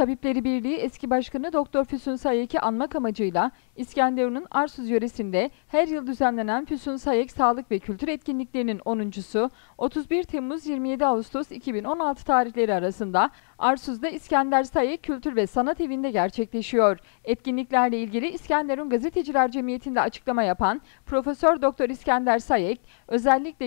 Tabipleri Birliği eski başkanı Doktor Füsun Sayek'i anmak amacıyla İskenderun'un Arsuz yöresinde her yıl düzenlenen Füsun Sayek Sağlık ve Kültür Etkinliklerinin 10.sü 31 Temmuz 27 Ağustos 2016 tarihleri arasında Arsuz'da İskender Sayek Kültür ve Sanat Evi'nde gerçekleşiyor. Etkinliklerle ilgili İskenderun Gazeteciler Cemiyeti'nde açıklama yapan Profesör Doktor İskender Sayek, özellikle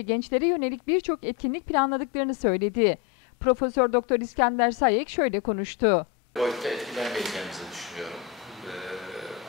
gençlere yönelik birçok etkinlik planladıklarını söyledi. Profesör Doktor İskender Sayek şöyle konuştu. Boyutta etkilenmeyeceğimizi düşünüyorum. Ee,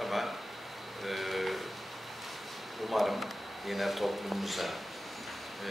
ama e, umarım yine toplumumuza e,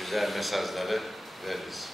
güzel mesajları veririz.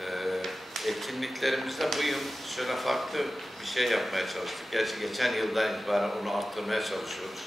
Ee, etkinliklerimizde bu yıl şöyle farklı bir şey yapmaya çalıştık. Gerçi geçen yıldan itibaren onu arttırmaya çalışıyoruz.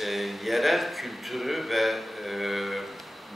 Ee, yerel kültürü ve e,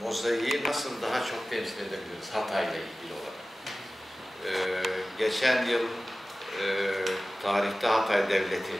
mozaiği nasıl daha çok temsil edebiliriz Hatay'la ilgili olarak. Ee, geçen yıl e, tarihte Hatay Devleti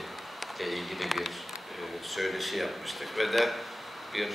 ile ilgili bir e, söyleşi yapmıştık ve de bir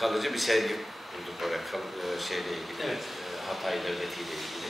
kalıcı bir sergi bulduk oraya kal- e, şeyle ilgili, Evet. e, Hatay Devleti ile ilgili.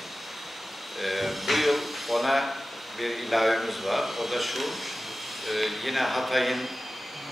E, bu yıl ona bir ilavemiz var. O da şu, e, yine Hatay'ın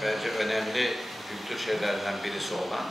bence önemli kültür şeylerinden birisi olan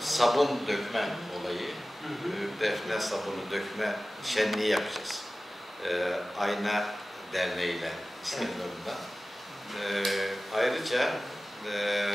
sabun dökme olayı. E, defne sabunu dökme şenliği yapacağız. E, Ayna Derneği ile İskenderun'da. E, ayrıca e,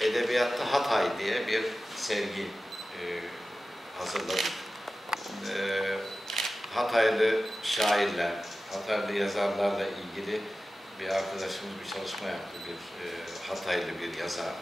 Edebiyatta Hatay diye bir sergi e, hazırladık. E, Hataylı şairler, Hataylı yazarlarla ilgili bir arkadaşımız bir çalışma yaptı. Bir e, Hataylı bir yazar,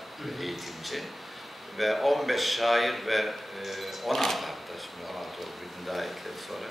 eğitimci ve 15 şair ve e, 16 hatta şimdi 16 oldu bir gün daha ekledi sonra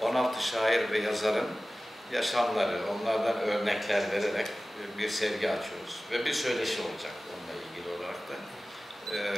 16 şair ve yazarın yaşamları, onlardan örnekler vererek e, bir sergi açıyoruz ve bir söyleşi olacak onunla ilgili olarak da. E,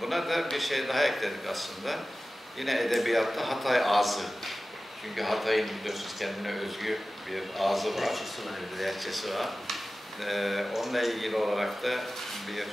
buna da bir şey daha ekledik aslında. Yine edebiyatta Hatay ağzı. Çünkü Hatay'ın biliyorsunuz kendine özgü bir ağzı var. Lehçesi var, lehçesi var. E, onunla ilgili olarak da bir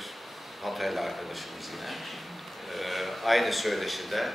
Hataylı arkadaşımız yine. Ee, aynı söyleşide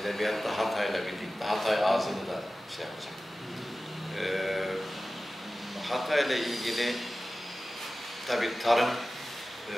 edebiyatta Hatay'la birlikte Hatay ağzını da şey yapacak. Ee, Hatay'la ilgili tabii tarım e,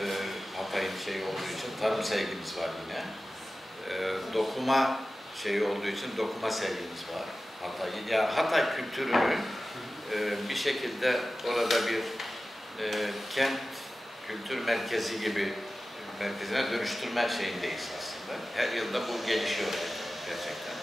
Hatay'ın şeyi olduğu için tarım sevgimiz var yine. Ee, dokuma şeyi olduğu için dokuma sevgimiz var. Hatay, yani Hatay kültürünü e, bir şekilde orada bir e, kent kültür merkezi gibi merkezine dönüştürme şeyindeyiz aslında. Her yılda bu gelişiyor gerçekten.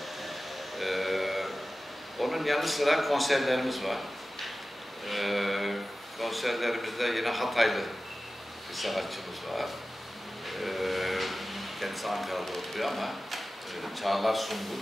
Ee, onun yanı sıra konserlerimiz var. Ee, konserlerimizde yine Hataylı bir sanatçımız var. Ee, kendisi Ankara'da oturuyor ama e, Çağlar Sungur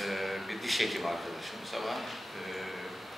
e, bir diş hekim arkadaşımız ama e,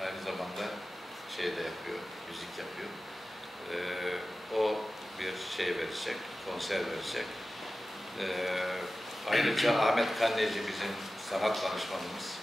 aynı zamanda şey de yapıyor, müzik yapıyor. Ee, o bir şey verecek, konser verecek. Ee, ayrıca Ahmet Kanneci bizim sanat danışmanımız,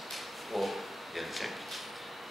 o gelecek.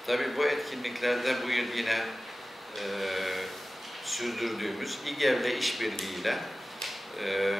Tabii bu etkinliklerde bu yıl yine e, sürdürdüğümüz İGEV'le işbirliğiyle e,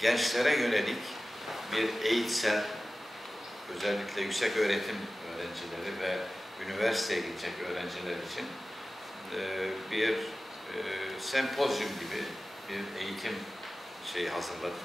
gençlere yönelik bir eğitsel, özellikle yüksek öğretim öğrencileri ve üniversiteye gidecek öğrenciler için e, bir e, sempozyum gibi bir eğitim şeyi hazırladık.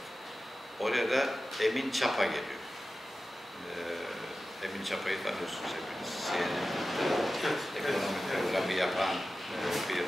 Oraya da Emin Çapa geliyor. E, Emin Çapa'yı tanıyorsunuz hepiniz. CNN'de ekonomi programı yapan e, bir e,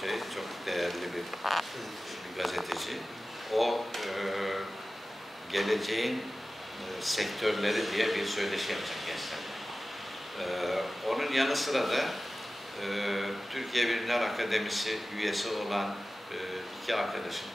şey, çok değerli bir, bir gazeteci. O e, geleceğin e, sektörleri diye bir söyleşi yapacak gençlerle. E, onun yanı sıra da Türkiye Bilimler Akademisi üyesi olan e, iki arkadaşım,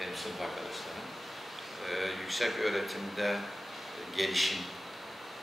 benim sınıf arkadaşlarım, e, yüksek öğretimde gelişim,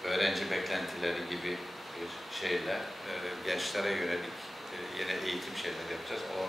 öğrenci beklentileri gibi bir şeyle e, gençlere yönelik e, yine eğitim şeyler yapacağız o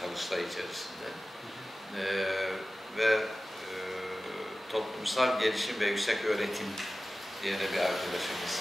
çalıştay içerisinde. E, ve toplumsal gelişim ve yüksek öğretim diye de bir arkadaşımız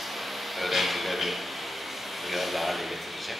öğrencileri duyarlı hale getirecek.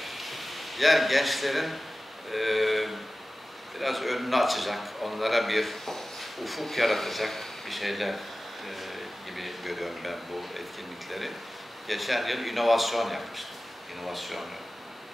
Yani gençlerin e, biraz önünü açacak, onlara bir ufuk yaratacak bir şeyler e, gibi görüyorum ben bu etkinlikleri. Geçen yıl inovasyon yapmıştım. İnovasyon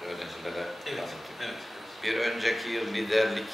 öğrencilere Evet, evet. Bir önceki yıl liderlik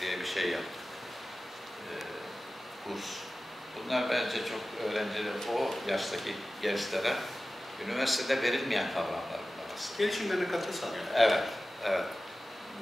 diye bir şey yaptık. Ee, kurs. Bunlar bence çok öğrenciler, o yaştaki gençlere üniversitede verilmeyen kavramlar bunlar aslında. Gelişimlerine katkı sağlıyor. Evet, evet.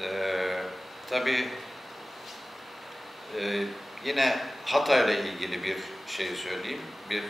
Ee, tabii e, yine Hatay'la ilgili bir şey söyleyeyim. Bir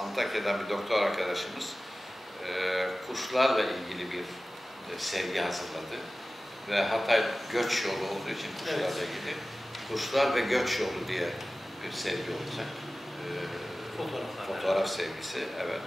Antakya'dan bir doktor arkadaşımız e, kuşlarla ilgili bir e, sergi hazırladı. Ve Hatay göç yolu olduğu için kuşlarla Evet. ilgili Kuşlar ve Göç Yolu diye bir sergi olacak. Ee, Fotoğraflar. Fotoğraf sergisi, evet.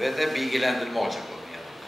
Ve de bilgilendirme olacak onun yanında.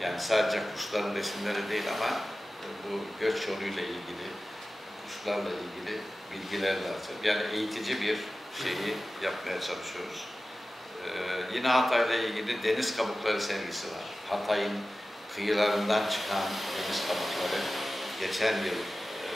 Yani sadece kuşların resimleri değil ama bu göç yoluyla ilgili, kuşlarla ilgili bilgiler alacak. Yani eğitici bir şeyi yapmaya çalışıyoruz. Ee, yine Hatay'la ilgili deniz kabukları sergisi var. Hatay'ın kıyılarından çıkan deniz kabukları geçen yıl e,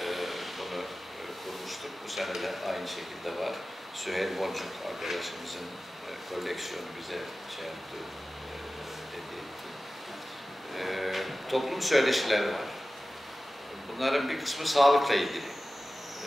bunu e, kurmuştuk. Bu sene de aynı şekilde var. Süheyl Boncuk arkadaşımızın e, koleksiyonu bize şey yaptı, e, hediye etti. E, toplum söyleşileri var. Bunların bir kısmı sağlıkla ilgili.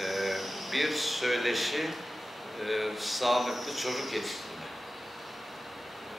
E, bir söyleşi e, sağlıklı çocuk yetiştirme.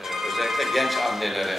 E, özellikle genç annelere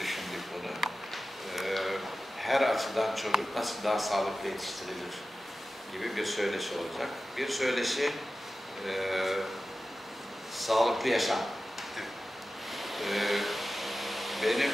düşündük bunu. E, her açıdan çocuk nasıl daha sağlıklı yetiştirilir gibi bir söyleşi olacak. Bir söyleşi e, sağlıklı yaşam. E, benim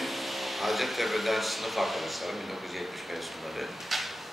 Hacettepe'den sınıf arkadaşlarım 1970 mezunları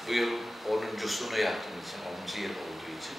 bu yıl 10.sunu yaptığım için, 10. yıl olduğu için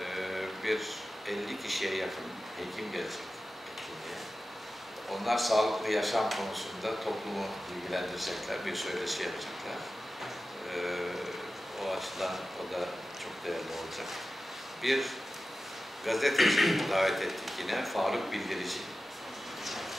e, bir 50 kişiye yakın hekim gelecek. Onlar sağlıklı yaşam konusunda toplumu bilgilendirecekler, bir söyleşi yapacaklar. E, o açıdan o da çok değerli olacak. Bir gazeteci davet ettik yine, Faruk Bildirici.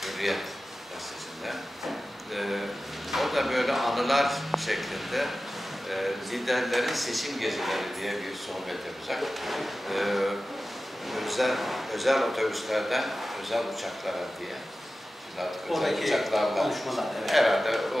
Hürriyet gazetesinden. Ee, o da böyle anılar şeklinde e, liderlerin seçim gezileri diye bir sohbet yapacak. Ee, özel, özel otobüslerden özel uçaklara diye. Şimdi artık özel Oradaki uçaklarla konuşmalar, evet. herhalde o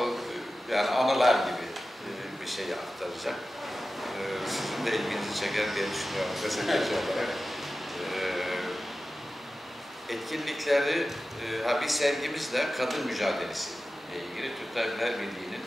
yani anılar gibi e, bir şey aktaracak. Ee, sizin de ilginizi çeker diye düşünüyorum gazeteci olarak. Etkinlikleri, e, ha bir sergimiz de kadın mücadelesi ile ilgili Türk Tabipler Birliği'nin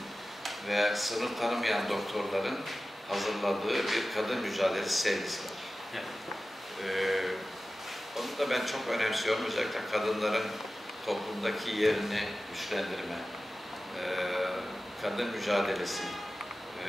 ve sınır tanımayan doktorların hazırladığı bir kadın mücadelesi sergisi var. Evet. Ee, onu da ben çok önemsiyorum. Özellikle kadınların toplumdaki yerini güçlendirme, ee, kadın mücadelesi, ee,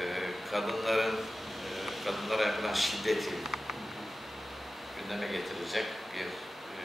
kadınların e, kadınlara yapılan şiddeti gündeme getirecek bir e,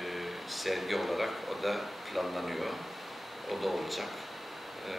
sergi olarak o da planlanıyor. O da olacak. E,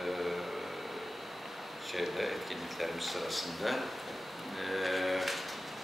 şeyde etkinliklerimiz sırasında. E,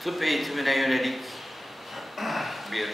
tıp eğitimine yönelik bir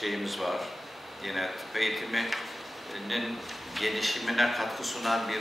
şeyimiz var. Yine tıp eğitiminin gelişimine katkı sunan bir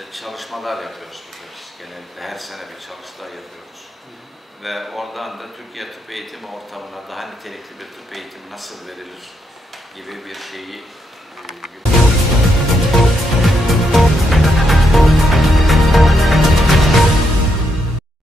e, çalışmalar yapıyoruz biz. Genellikle her sene bir çalıştay yapıyoruz ve oradan da Türkiye tıp eğitimi ortamına daha nitelikli bir tıp eğitimi nasıl verilir gibi bir şeyi